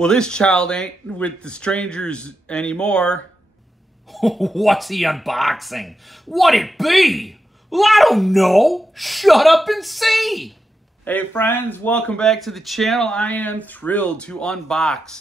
Well, this child ain't with the strangers anymore. What's he unboxing? What it be? Well, I don't know. Shut up and see. Hey friends, welcome back to the channel. I am thrilled to unbox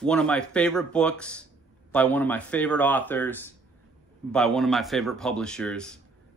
one of my favorite books by one of my favorite authors, by one of my favorite publishers,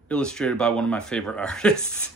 illustrated by one of my favorite artists.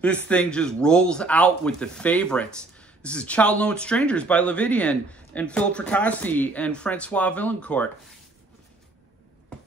This thing just rolls out with the favorites. This is Child Unknown Strangers by Lividian and Philip Fracassi and Francois Villancourt.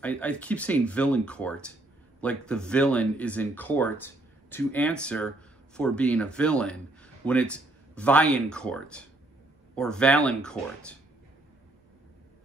I, I keep saying Villancourt, like the villain is in court to answer for being a villain when it's Viancourt or Valancourt.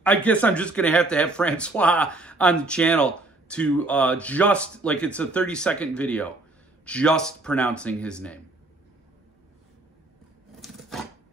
I guess I'm just going to have to have Francois on the channel to uh, just, like it's a 30 second video, just pronouncing his name.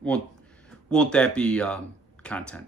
Won't, won't that be um, content?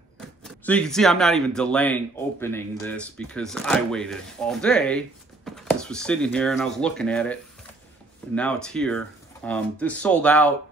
So you can see I'm not even delaying opening this because I waited all day. This was sitting here and I was looking at it and now it's here. Um, this sold out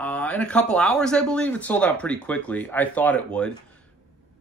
uh, in a couple hours, I believe. It sold out pretty quickly. I thought it would.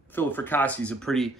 Philip Fracassi is a pretty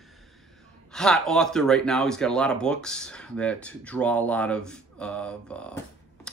hot author right now. He's got a lot of books that draw a lot of, of uh,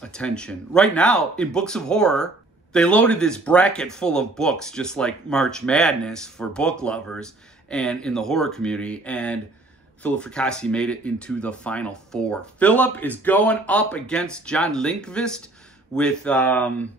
attention. Right now, in books of horror, they loaded this bracket full of books, just like March Madness for book lovers and in the horror community. And Philip Fracassi made it into the final four. Philip is going up against John Lindqvist with um,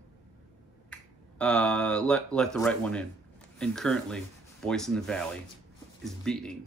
uh, let, let the Right One In. And currently, Boys in the Valley is beating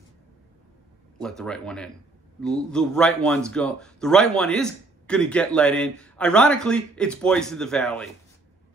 Let the Right One In. The right one's go. The right one is gonna get let in. Ironically, it's Boys in the Valley.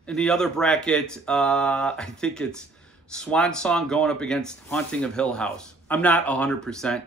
In the other bracket, uh, I think it's Swan Song going up against Haunting of Hill House. I'm not 100%,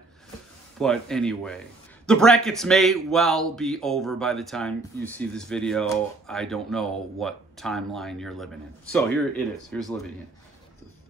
but anyway. The brackets may well be over by the time you see this video. I don't know what timeline you're Lividian. So here it is. Here's living in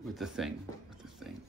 with the thing, with the thing.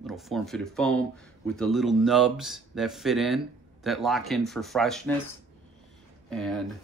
Little form-fitted foam with the little nubs that fit in, that lock in for freshness. And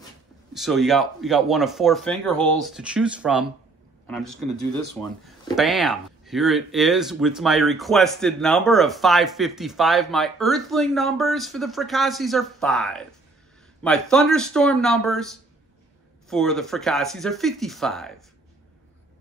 so you got you got one of four finger holes to choose from. And I'm just going to do this one. Bam! Here it is with my requested number of 555. My earthling numbers for the Fracassis are 5. My thunderstorm numbers for the Fracassis are 55.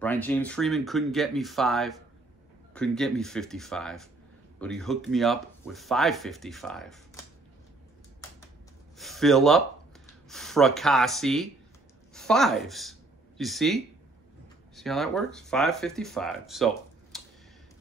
Brian James Freeman couldn't get me 5, couldn't get me 55, but he hooked me up with 555. Philip Fracassi fives. You see? See how that works? 555. So,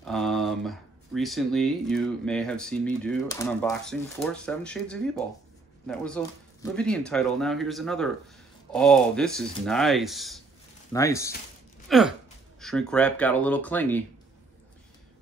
um, recently you may have seen me do an unboxing for Seven Shades of Evil. That was a Lividian title. Now here's another. Oh, this is nice. Nice. Ugh. Shrink wrap got a little clingy.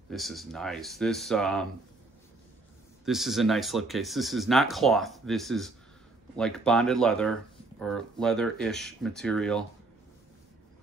This is nice. This um, this is a nice slipcase. This is not cloth. This is like bonded leather or leather-ish material.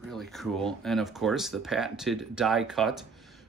Really cool. And of course, the patented die cut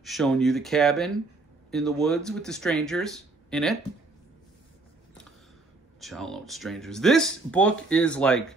showing you the cabin in the woods with the strangers in it. Child Strangers. This book is like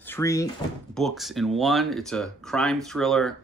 three books in one. It's a crime thriller,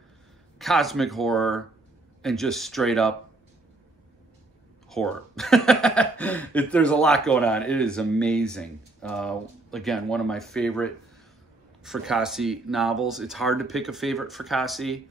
cosmic horror, and just straight up horror. it, there's a lot going on. It is amazing. Uh, again, one of my favorite Fracassi novels. It's hard to pick a favorite Fracassi.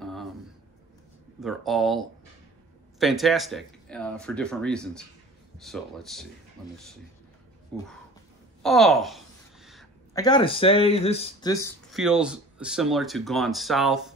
Um, they're all fantastic uh, for different reasons. So let's see. Let me see. Ooh. Oh, I gotta say this this feels similar to Gone South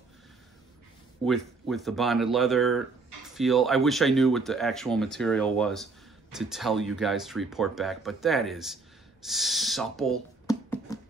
with with the bonded leather feel. I wish I knew what the actual material was to tell you guys to report back, but that is supple.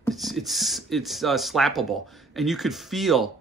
It's it's it's uh, slappable, and you could feel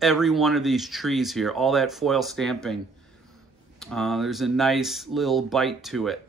every one of these trees here, all that foil stamping. Uh, there's a nice little bite to it.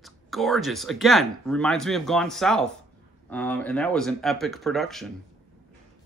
It's gorgeous. Again, reminds me of Gone South. Um, and that was an epic production.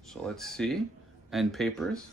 So let's see. End papers.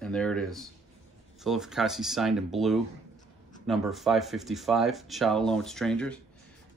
And there it is. Philip Fracassi signed in blue. Number 555, Child Alone with Strangers.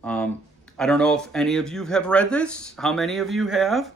Um, I don't know if any of you have read this. How many of you have?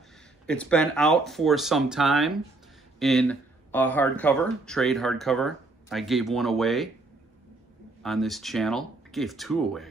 It's been out for some time in a hardcover, trade hardcover. I gave one away on this channel. I gave two away.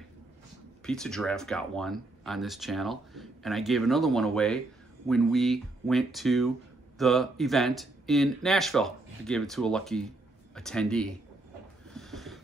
Pizza Giraffe got one on this channel. And I gave another one away when we went to the event in Nashville. I gave it to a lucky attendee.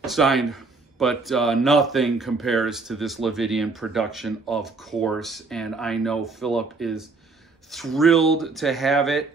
Signed, but uh, nothing compares to this Lividian production, of course. And I know Philip is thrilled to have it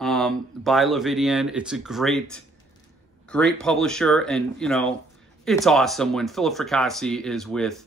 um, by Lividian. It's a great, great publisher, and you know, it's awesome when Philip Fracassi is with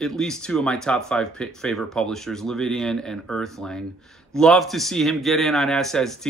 at least two of my top five favorite publishers, Lividian and Earthling. Love to see him get in on SST.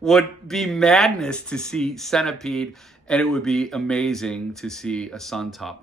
Would be madness to see Centipede, and it would be amazing to see a Suntup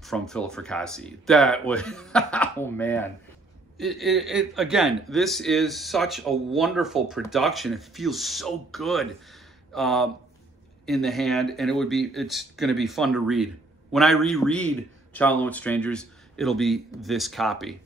from Philip Fracassi. That would, oh man it, it, it, again, this is such a wonderful production. It feels so good uh, in the hand, and it would be it's going to be fun to read. When I reread Child with Strangers, it'll be this copy.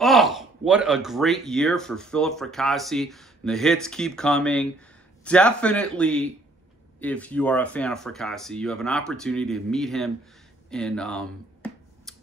Oh, what a great year for Philip Fracassi. And the hits keep coming. Definitely, if you are a fan of Fracassi, you have an opportunity to meet him in um,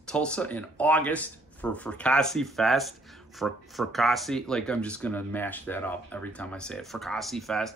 Tulsa in August for Fracassi Fest. For Fracassi, like I'm just gonna mash that up every time I say it. Fracassi Fest.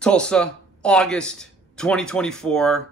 Tulsa, August 2024.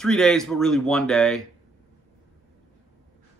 Three days, but really one day.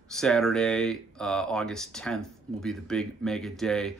Saturday, uh, August 10th will be the big mega day.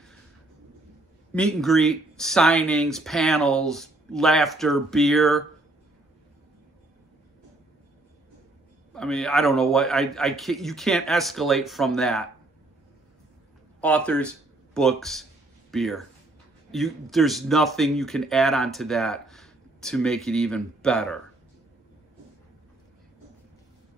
Meet and greet, signings, panels, laughter, beer. I mean, I don't know what I I can't, you can't escalate from that. Authors, books, beer. You there's nothing you can add on to that to make it even better.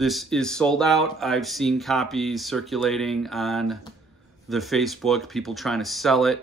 This is sold out. I've seen copies circulating on the Facebook, people trying to sell it.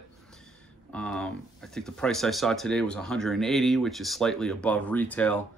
Um, I think the price I saw today was 180, which is slightly above retail.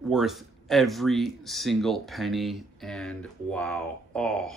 Worth every single penny and wow oh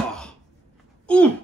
oh ooh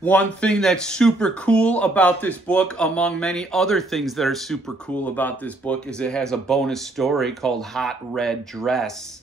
one thing that's super cool about this book among many other things that are super cool about this book is it has a bonus story called hot red dress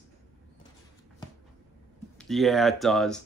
yeah it does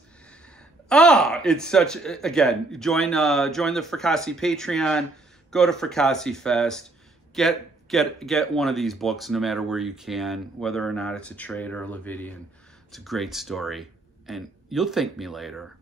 ah it's such again join uh join the fracassi patreon go to fracassi fest get get get one of these books no matter where you can, whether or not it's a trade or a Lividian. It's a great story, and you'll thank me later.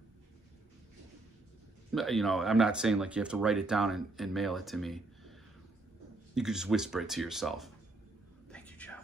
You know, I'm not saying like you have to write it down and, and mail it to me. You could just whisper it to yourself. Thank you, Jeff.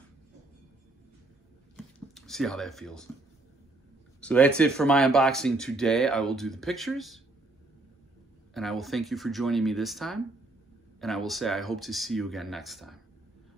See how that feels. So that's it for my unboxing today. I will do the pictures, and I will thank you for joining me this time. And I will say, I hope to see you again next time.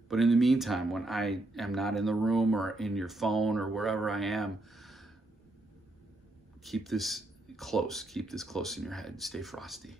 But in the meantime, when I am not in the room or in your phone or wherever I am, keep this close. Keep this close in your head. Stay frosty.